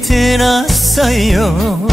들었어요.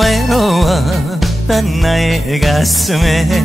외로웠던 나의 가슴에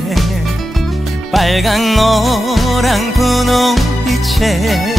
빨강 노랑 분홍빛에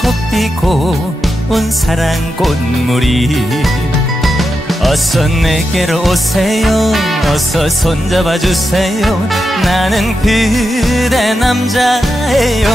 콧피고 온 사랑 꽃물이 어서 내게로 오세요. 어서 손잡아 주세요. 나는 그대 남자예요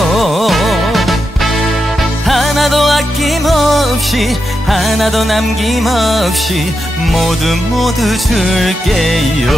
없이 하나도 남김없이 모두 모두 줄게요.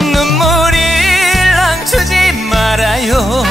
눈물이 랑주지 말아요.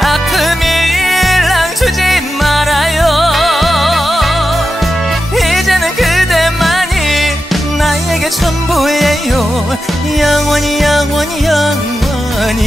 아픔이 랑주지 말아요. 이제는 그대만이 나에게 전부예요. 영원히 영원히 영원히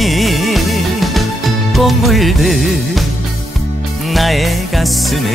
꽃물들 나의 가슴에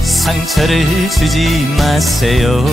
상처를 주지 마세요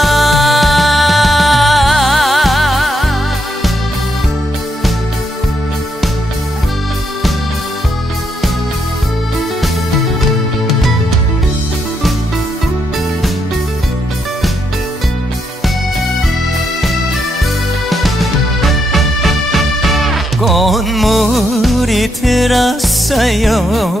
꽃물이 들었어요.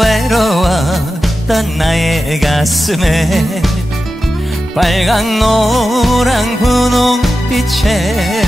외로웠던 나의 가슴에 빨강 노랑 분홍빛에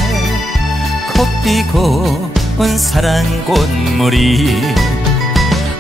콧피고 온 사랑 꽃물이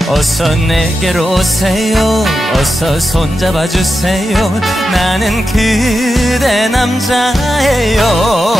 어서 내게로 오세요. 어서 손잡아 주세요. 나는 그대 남자예요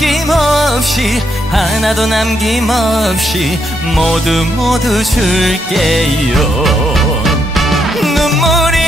아낌없이 하나도 남김없이 모두 모두 줄게요. 눈물이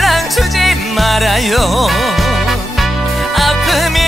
랑주지 말아요. 아픔이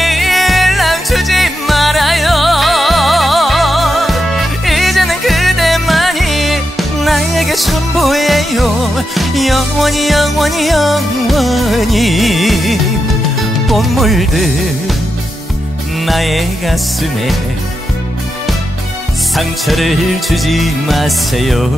랑주지 말아요. 이제는 그대만이 나에게 전부예요. 영원히 영원히 영원히 꽃물들 나의 가슴에 상처를 주지 마세요